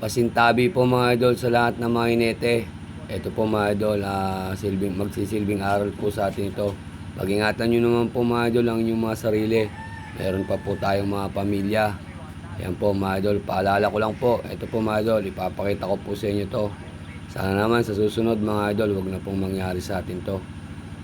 Pasintabi po mga idol sa lahat ng mga inete. Ito po mga idol, ah, silbing, magsisilbing aral po sa atin ito. Pag-ingatan nyo naman po mga idol ang inyong mga sarili. Meron pa po tayong mga pamilya. Yan po mga idol, paalala ko lang po. Ito po mga idol, ipapakita ko po sa inyo to. Sana naman sa susunod mga idol, wag na pong mangyari sa atin to.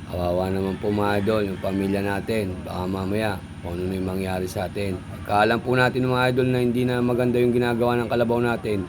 Kawawa naman po mga idol, yung pamilya natin. Baka mamaya, kung ano yung mangyari sa atin. Pagkaalam po natin mga idol na hindi na maganda yung ginagawa ng kalabaw natin,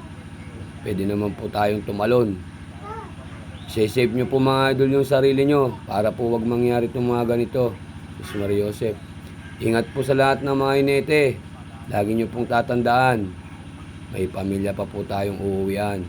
pwede naman po tayong tumalon. Save nyo po mga idol yung sarili nyo para po wag mangyari itong mga ganito. Jesus Maria Joseph. Ingat po sa lahat ng mga inete. Lagi nyo pong tatandaan. May pamilya pa po tayong uuwian.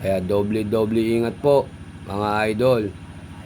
Kaya doble-doble ingat po mga idol.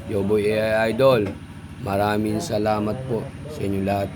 Yoboy AI Idol. Maraming salamat po sa inyo lahat.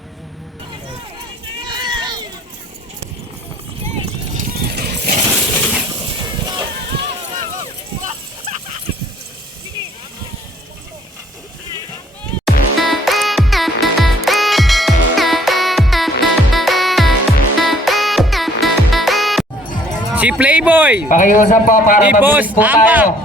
Si Playboy Pakiusap po para mabilis po tayo.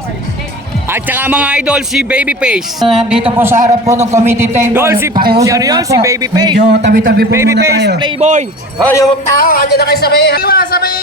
At saka mga idol si Babyface. Nandito po sa harap po ng committee table. Idol si, si ano yun? Si. Babyface. Medyo tabi-tabi po muna Babyface tayo. Playboy. Oh, yung tao, andyan na kayo sa may... Iwa, sa may...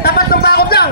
Tapat ng bakod lang.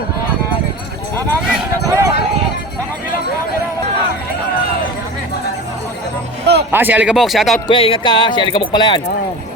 Ah, si Alikabok, shoutout. Kuya, ingat ka ha. Si Alikabok pala yan.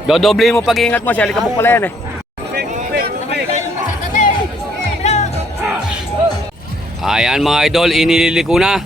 Dodoble mo pag-iingat mo. Si Alikabok pala yan eh. Ayan mga idol, inililiko na.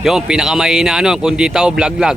Yung pinakamahina ano, kundi tao vlog vlog.